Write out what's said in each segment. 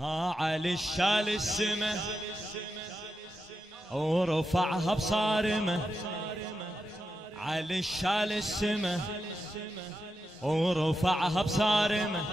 ها علي الشال السمه ورفعها بصارمة. علي الشال السمه ورفعها بصارمة.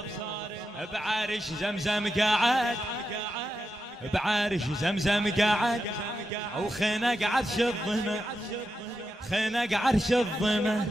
بعرش زمزم قاعد بعرش زمزم قاعد وخنق عرش الظمه خنق عرش الظمه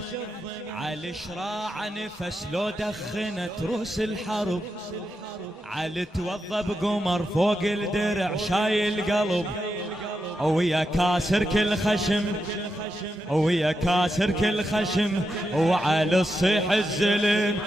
على شراع نفس لو دخنت روس الحرب على توضى بقمر فوق الدرع شايل قلب. ويا كاسر كل خشم. ويا كاسر كل خشم. وعلى الصيح الزلم.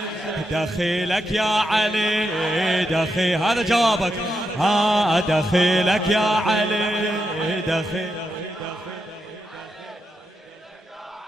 دخيلك يا علي دخي. هذا جوابك. ها دخيلك يا علي دخيل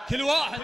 كل واحد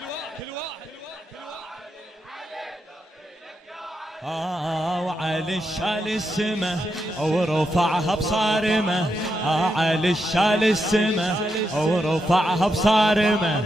آه وعلى الشال السمة ورفعها بصارمة. آه على الشال السمة ورفعها بصارمة.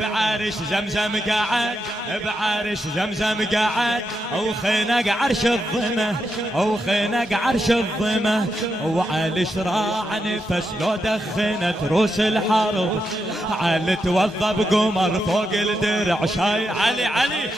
بعرش زمزم قعد بعرش زمزم قعد وخنق عرش الظمة وخنق عرش الظمة وعلى شراع نفس لو دخنت روس الحرب. على توضى بقمر فوق الدرع شاي علي علي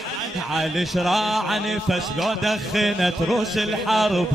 على شراع نفس لو دخنت روس الحرب.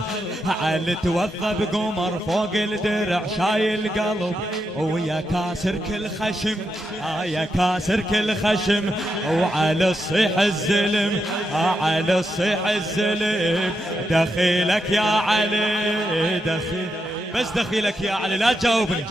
على توضى بقمر فوق الدرع شايل قلب. ويا كاسر كل خشم آه يا كاسر كل خشم. وعلى الصيح الزلم آه على الصيح الزلم. دخيلك يا علي دخيل. بس دخيلك يا علي لا تجاوبني.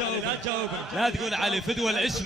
لا تقول علي فدوى الاسم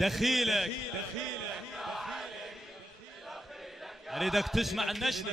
دخيلك. أريدك تسمع النشمه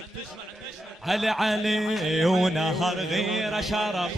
علي علي ونهر غير شرب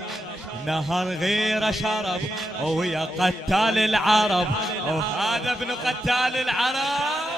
نهر غير شرب ويا قتال العرب. وهذا ابن قتال العرب.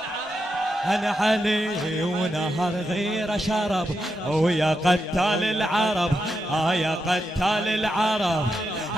هل علي ونهر غير شرب ويا قتال العرب. آه يا قتال العرب.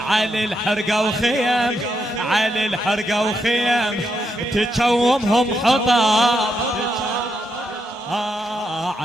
علي الحرقة وخيم. علي الحرقة وخيم. تشومهم حطاب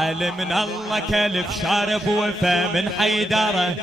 علمنا الله كلف شارب وفا من حيدره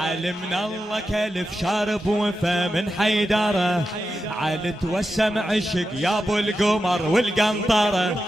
علمنا الله كلف شارب وفا من حيدره عال توسم عشق يا أبو القمر والقنطرة.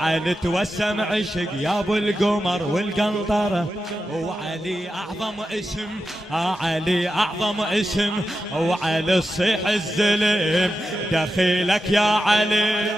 عال توسم عشق يا أبو القمر والقنطرة. وعلي أعظم اسم آه علي أعظم اسم. وعلى الصيح الزلم دخيلك يا علي.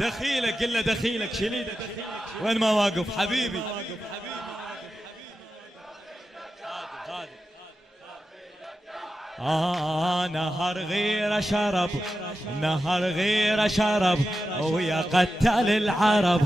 دخيلك قل له دخيلك. شليده وين ما واقف حبيبي. آه نهر غير شرب نهر غير شرب ويا قتال العرب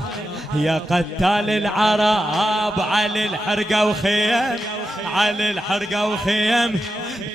يا قتال العرب على الحرقة وخيم على الحرقة وخيم.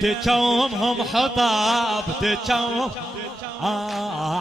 تشومهم حطاب تشوم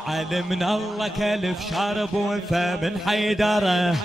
علمنا الله كلف شارب وفا من حيدره.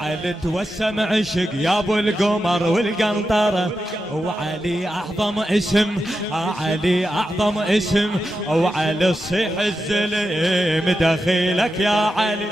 علي توسم عشق يا أبو القمر والقنطرة. وعلي أعظم اسم علي أعظم اسم. وعلى الصيح الزلم دخيلك يا علي.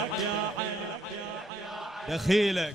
دخيلك.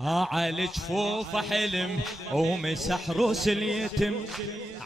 على جفوف حلم ومسح روس اليتم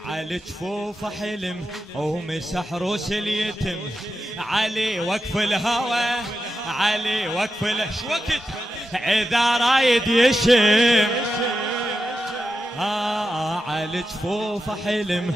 على جفوف حلم ومسح روس اليتم علي وقف الهوى علي وقف شو وقت؟ إذا رايد يشم. آه على جفوف حلم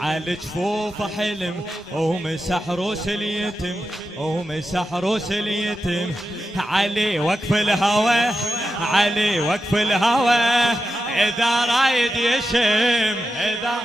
على جفوف حلم ومسح روس اليتم ومسح روس اليتم علي وقف الهوى علي وقف الهوى إذا رايد يشم إذا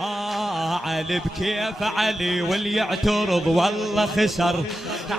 آه علي بكيف علي واللي يعترض والله خسر.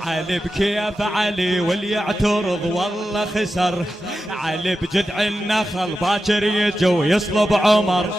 علي بكيف علي واللي يعترض والله خسر. علي بجدع النخل باكر يجي ويصلب عمر.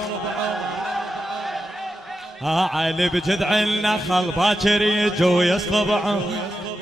آه علي بجذع النخل باكر يجي ويصلب عمر.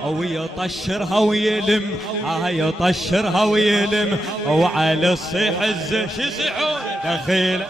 أو يطشرها ويلم آه يطشرها ويلم وعلى الصيح الزه شو يصيحون دخيل.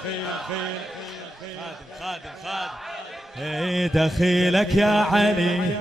خادم خادم إيه دخيلك يا علي.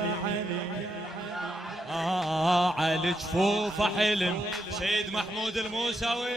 على جفوف حلم. سيد محمود الموسوي.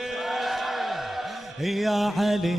يا علي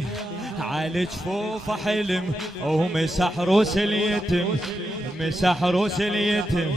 على جفوف حلم. ومسح روس اليتم. مسح روس اليتم.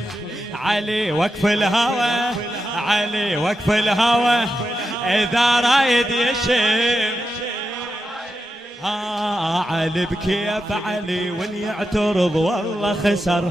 علي وقف الهوى علي وقف الهوى إذا رايد يشم. آه علي بكيف علي واللي يعترض والله خسر.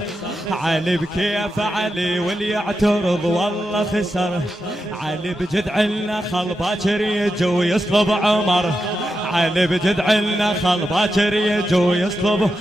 علي بكيف علي واللي يعترض والله خسر. علي بجذع النخل باكر يجي ويصلب عمر. علي بجذع النخل باكر يجي ويصلب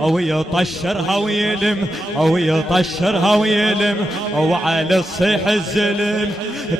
أو يطشرها ويلم أو يطشرها ويلم وعلى الصيح الزلم.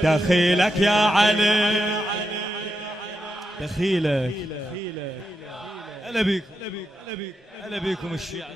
دخيلك يا علي. دخيلك. هلا بيكم هلا بيكم الشيعة.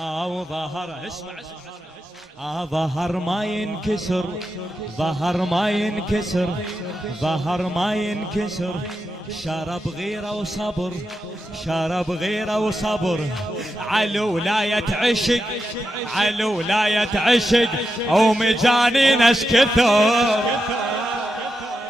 آه وظهر. اسمع اسمع. آه ظهر ما ينكسر ظهر ما ينكسر ظهر ما ينكسر. شرب غيرة وصبر شرب غيرة وصبر. على ولاية عشق على ولاية عشق أو مجانين كثر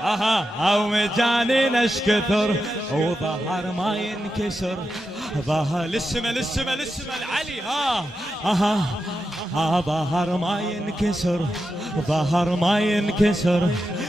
أها أو مجانين كثر وظهر ما ينكسر. ظهر للسما للسما للسما العلي ها. آها. ها ظهر ما ينكسر ظهر ما ينكسر.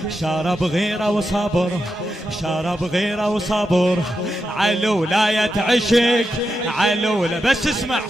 شرب غيره وصبر شرب غيره وصبر علو لا عشق علو بس اسمع.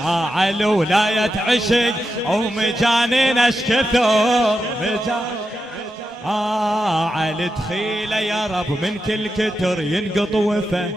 آه علو لا عشق ومجانين أشكثر. مجانين آه على دخيله يا رب من كل كتر ينقط وفه.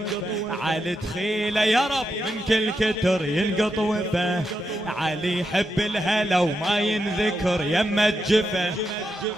على دخيله يا رب من كل كتر ينقط وفه. علي يحب الهلا وما ينذكر يما الجفه.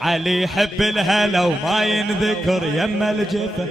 علي يحب الهلا وما ينذكر يما الجفه.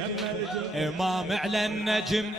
إمام على النجم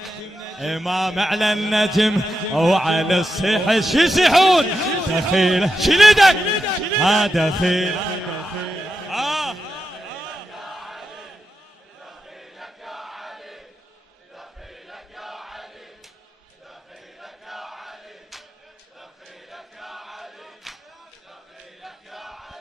إمام على النجم. وعلى الصيحه شو يصيحون دخيله شيل إيدك ها دخيله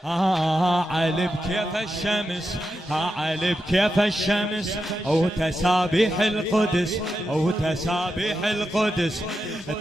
علي بكيف الشمس علي بكيف الشمس أو تسابيح القدس أو تسابيح القدس.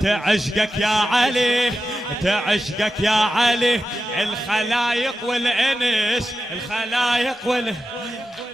تعشقك يا علي تعشقك يا علي الخلايق والإنس الخلايق وال.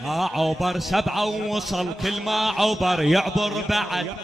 عبر سبعة ووصل كل ما عبر يعبر بعد.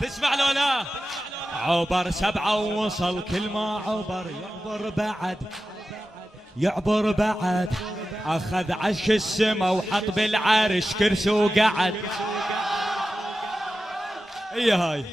تسمع لو لا؟ عبر سبعة ووصل كل ما عبر يعبر بعد. يعبر بعد أخذ عش السما وحط بالعرش كرسي وقعد. إي هاي.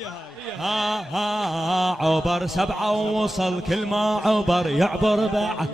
ها ها عبر سبعة ووصل كل ما عبر يعبر بعد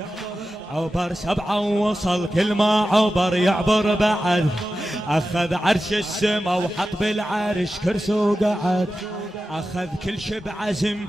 عبر سبعة ووصل كل ما عبر يعبر بعد أخذ عرش السما وحط بالعرش كرسي وقعد. أخذ كل شي بعزم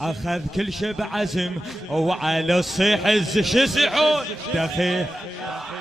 أخذ كل شي بعزم وعلى الصيح الزش يصيحون. دخيل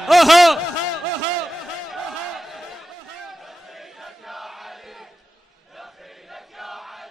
أها!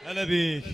هلا بيك.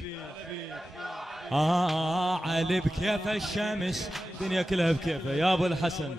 آه علي بكيف الشمس. الدنيا كلها بكيفه. يا أبو الحسن.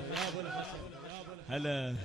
هلا.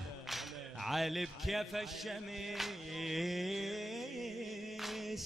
علي بكيف الشمس.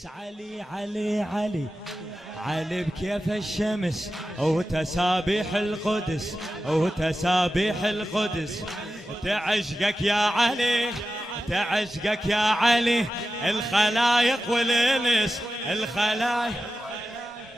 علي علي علي. علي بكيف الشمس وتسابيح القدس وتسابيح القدس. تعشقك يا علي تعشقك يا علي الخلايق والإنس الخلايق.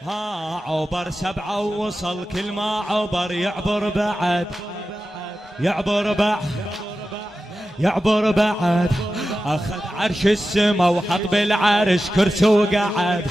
ها عبر سبعة ووصل كل ما عبر يعبر بعد يعبر بعد يعبر بعد. أخذ عرش السما وحط بالعرش كرسي وقعد.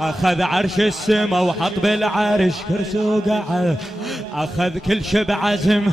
أخذ عرش السما وحط بالعرش كرسي وقعد. أخذ كل شي بعزم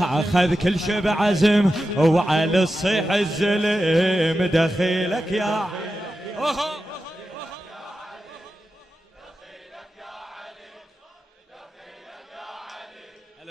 أخذ كل شي بعزم وعلى الصيح الزلم دخيلك يا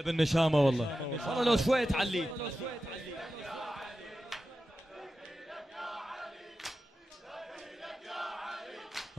بالنشامة والله. والله لو شوي تعلي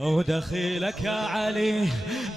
ودخيلك يا علي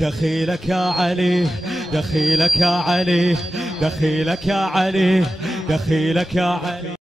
دخيلك يا علي دخيلك يا علي دخيلك يا علي دخيلك يا علي.